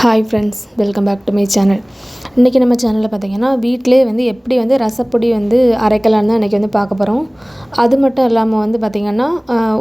Hi friends welcome back to my channel இன்றைக்கி நம்ம சேனலில் பார்த்திங்கன்னா வீட்டிலே வந்து எப்படி வந்து ரசப்பொடி வந்து அரைக்கலான்னு தான் இன்றைக்கி வந்து பார்க்க போகிறோம் அது மட்டும் இல்லாமல் வந்து பார்த்திங்கன்னா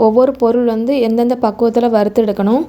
ஒவ்வொரு பொருள் வந்து எந்தெந்த பக்குவத்தில் வறுத்து எடுக்கணும்.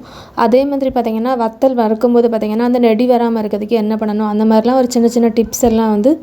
அதே மாதிரி பார்த்திங்கன்னா வத்தல் வறுக்கும்போது பார்த்திங்கன்னா அந்த நெடி வராமல் இருக்கிறதுக்கு என்ன பண்ணணும்? அந்த மாதிரிலாம் ஒரு சின்ன சின்ன டிப்ஸ் எல்லாம் வந்து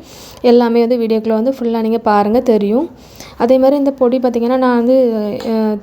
எல்லாமே வந்து வீடியோக்குள்ளே வந்து ஃபுல்லாக நீங்கள் பாருங்கள் தெரியும். அதே மாதிரி இந்த பொடி பார்த்திங்கன்னா நான் வந்து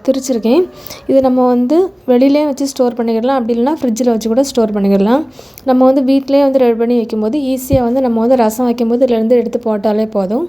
திரிச்சிருக்கேன். இது நம்ம வந்து வெளியிலே வச்சு ஸ்டோர் பண்ணிக்கிடலாம். அப்படி இல்லைனா ஃப்ரிட்ஜில் வச்சு கூட ஸ்டோர் பண்ணிக்கிடலாம். நம்ம வந்து வீட்டிலே வந்து ரெடி பண்ணி வைக்கும்போது ஈஸியாக வந்து நம்ம வந்து ரசம் வைக்கும்போது இதிலேருந்து எடுத்து போட்டாலே போதும்.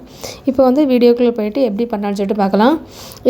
இப்போ வந்து வீடியோக்குள்ளே போயிட்டு எப்படி பண்ணான்னு சொல்லிட்டு பார்க்கலாம்.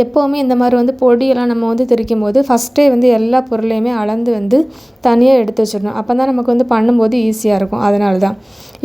எப்போவுமே இந்த மாதிரி வந்து பொடியெல்லாம் நம்ம வந்து திரிக்கும் போது ஃபஸ்ட்டே வந்து எல்லா பொருளையுமே அளந்து வந்து தனியாக எடுத்து வச்சிடணும். அப்போ தான் நமக்கு வந்து பண்ணும்போது ஈஸியாக இருக்கும். அதனால தான்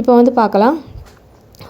இப்போ வந்து பார்க்கலாம்.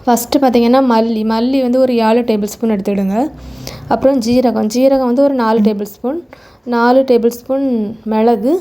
ஃபஸ்ட்டு பார்த்திங்கன்னா மல்லி. மல்லி வந்து ஒரு ஏழு டேபிள் ஸ்பூன் எடுத்துவிடுங்க அப்புறம் ஜீரகம். ஜீரகம் வந்து ஒரு நாலு டேபிள் ஸ்பூன் நாலு டேபிள் ஸ்பூன் மிளகு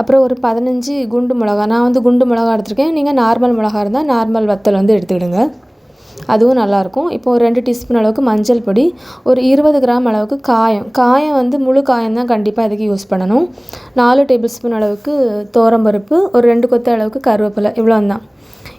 அப்புறம் ஒரு பதினஞ்சு குண்டு மிளகா. நான் வந்து குண்டு மிளகா எடுத்திருக்கேன். நீங்கள் நார்மல் மிளகா இருந்தால் நார்மல் வத்தல் வந்து எடுத்துக்கிடுங்க. அதுவும் நல்லாயிருக்கும். இப்போ ஒரு ரெண்டு டீஸ்பூன் அளவுக்கு மஞ்சள் பொடி ஒரு இருபது கிராம் அளவுக்கு காயம். காயம் வந்து முழு காயம் தான் கண்டிப்பாக இதுக்கு யூஸ் பண்ணணும். நாலு டேபிள் ஸ்பூன் அளவுக்கு தோரம்பருப்பு ஒரு ரெண்டு கொத்து அளவுக்கு கருவேப்பிலை இவ்வளோ தான்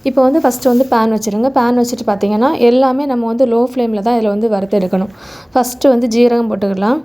இப்போ வந்து ஃபஸ்ட்டு வந்து பேன் வச்சுருங்க. பேன் வச்சுட்டு பார்த்தீங்கன்னா எல்லாமே நம்ம வந்து லோ ஃப்ளேமில் தான் இதில் வந்து வறுத்து எடுக்கணும். ஃபஸ்ட்டு வந்து ஜீரகம் போட்டுக்கலாம்.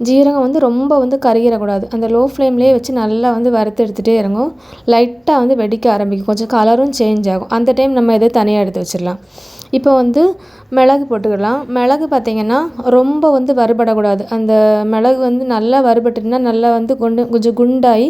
ஜீரகம் வந்து ரொம்ப வந்து கருகிடக்கூடாது. அந்த லோ ஃப்ளேம்லேயே வச்சு நல்லா வந்து வறுத்து எடுத்துகிட்டே இறங்கும். லைட்டாக வந்து வெடிக்க ஆரம்பிக்கும். கொஞ்சம் கலரும் சேஞ்ச் ஆகும். அந்த டைம் நம்ம இதை தனியாக எடுத்து வச்சிடலாம். இப்போ வந்து மிளகு போட்டுக்கலாம். மிளகு பார்த்திங்கன்னா ரொம்ப வந்து வறுபடக்கூடாது. அந்த மிளகு வந்து நல்லா வறுபட்டுனா நல்லா வந்து குண்டு கொஞ்சம் குண்டாகி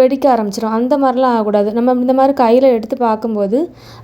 வெடிக்க ஆரம்பிச்சிடும் அந்த மாதிரிலாம் ஆகக்கூடாது. நம்ம இந்த மாதிரி கையில் எடுத்து பார்க்கும்போது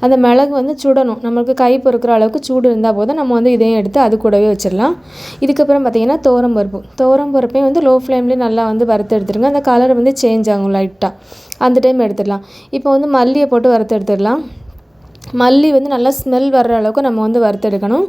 அந்த மிளகு வந்து சுடணும். நம்மளுக்கு கை பொறுக்கிற அளவுக்கு சூடு இருந்தால் போதும். நம்ம வந்து இதையும் எடுத்து அது கூடவே வச்சிடலாம். இதுக்கப்புறம் பார்த்திங்கன்னா தோரம் பருப்பு. தோரம் பருப்பையும் வந்து லோ ஃப்ளேம்லேயே நல்லா வந்து வறுத்து எடுத்துருங்க அந்த கலர் வந்து சேஞ்ச் ஆகும் லைட்டாக அந்த டைம் எடுத்துடலாம். இப்போ வந்து மல்லியை போட்டு வறுத்து எடுத்துடலாம். மல்லி வந்து நல்லா ஸ்மெல் வர்ற அளவுக்கு நம்ம வந்து வறுத்தெடுக்கணும்.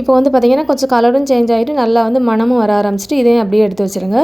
இப்போ வந்து பார்த்திங்கன்னா கொஞ்சம் கலரும் சேஞ்ச் ஆகிட்டு நல்லா வந்து மனமும் வர ஆரம்பிச்சிட்டு இதையும் அப்படியே எடுத்து வச்சுருங்க.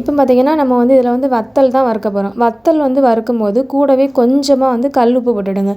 இப்போ பார்த்திங்கன்னா நம்ம வந்து இதில் வந்து வத்தல் தான் வறுக்க போகிறோம் வத்தல் வந்து வறுக்கும் போது கூடவே கொஞ்சமாக வந்து கல் உப்பு போட்டுடுங்க.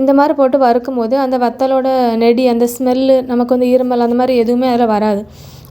இந்த மாதிரி போட்டு வறுக்கும் போது அந்த வத்தலோட நெடி அந்த ஸ்மெல்லு நமக்கு வந்து இருமல் அந்த மாதிரி எதுவுமே அதில் வராது.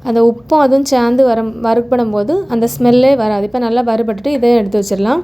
அந்த உப்பும் அதுவும் சேர்ந்து வர வறுப்படும் போது அந்த ஸ்மெல்லே வராது. இப்போ நல்லா வறுபட்டுட்டு இதையும் எடுத்து வச்சிடலாம்.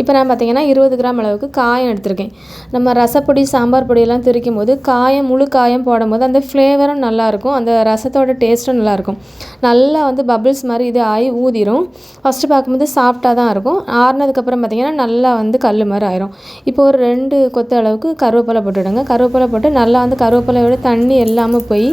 இப்போ நான் பார்த்திங்கன்னா இருபது கிராம் அளவுக்கு காயம் எடுத்திருக்கேன். நம்ம ரசப்பொடி சாம்பார் பொடியெல்லாம் திரிக்கும் போது காயம் முழு காயம் போடும்போது அந்த ஃப்ளேவரும் நல்லாயிருக்கும் அந்த ரசத்தோட டேஸ்ட்டும் நல்லாயிருக்கும் நல்லா வந்து பபிள்ஸ் மாதிரி இது ஆகி ஊதிரும். ஃபஸ்ட்டு பார்க்கும்போது சாஃப்டாக தான் இருக்கும். ஆறுனதுக்கப்புறம் பார்த்திங்கன்னா நல்லா வந்து கல் மாதிரி ஆயிரும். இப்போ ஒரு ரெண்டு கொத்து அளவுக்கு கருவேப்பிலை போட்டுவிடுங்க கருவேப்பிலை போட்டு நல்லா வந்து கருவேப்பிலையோட தண்ணி எல்லாமே போய்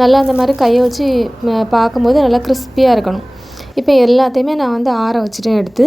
நல்லா அந்த மாதிரி கையை வச்சு பார்க்கும்போது நல்லா கிறிஸ்பியாக இருக்கணும். இப்போ எல்லாத்தையுமே நான் வந்து ஆற வச்சுட்டேன் எடுத்து.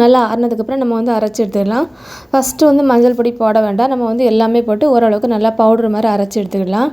நல்லா ஆறினதுக்கப்புறம் நம்ம வந்து அரைச்சி எடுத்துக்கலாம் ஃபஸ்ட்டு வந்து மஞ்சள் பொடி போட வேண்டாம். நம்ம வந்து எல்லாமே போட்டு ஓரளவுக்கு நல்லா பவுட்ரு மாதிரி அரைச்சி எடுத்துக்கலாம்.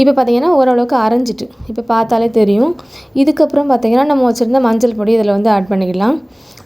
இப்போ பார்த்திங்கன்னா ஓரளவுக்கு அரைஞ்சிட்டு இப்போ பார்த்தாலே தெரியும். இதுக்கப்புறம் பார்த்திங்கன்னா நம்ம வச்சுருந்த மஞ்சள் பொடி இதில் வந்து ஆட் பண்ணிக்கலாம்.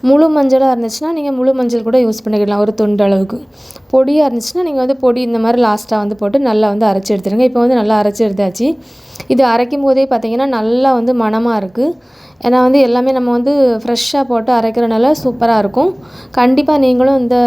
முழு மஞ்சளாக இருந்துச்சுன்னா நீங்கள் முழு மஞ்சள் கூட யூஸ் பண்ணிக்கலாம் ஒரு துண்டு அளவுக்கு. பொடியாக இருந்துச்சுன்னா நீங்கள் வந்து பொடி இந்த மாதிரி லாஸ்ட்டாக வந்து போட்டு நல்லா வந்து அரைச்சி எடுத்துருங்க. இப்போ வந்து நல்லா அரைச்சி எடுத்தாச்சு. இது அரைக்கும் போதே பார்த்திங்கன்னா நல்லா வந்து மணமாக இருக்குது ஏன்னா வந்து எல்லாமே நம்ம வந்து ஃப்ரெஷ்ஷாக போட்டு அரைக்கிறனால சூப்பராக இருக்கும். கண்டிப்பாக நீங்களும் இந்த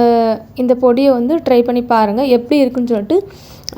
இந்த பொடியை வந்து ட்ரை பண்ணி பாருங்கள் எப்படி இருக்குன்னு சொல்லிட்டு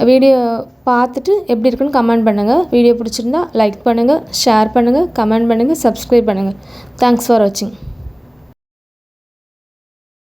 வீடியோ பார்த்துட்டு எப்படி இருக்குன்னு கமெண்ட் பண்ணுங்கள் வீடியோ பிடிச்சிருந்தா லைக் பண்ணுங்கள் ஷேர் பண்ணுங்கள் கமெண்ட் பண்ணுங்கள் சப்ஸ்கிரைப் பண்ணுங்கள் தேங்க்ஸ் ஃபார் வாட்சிங்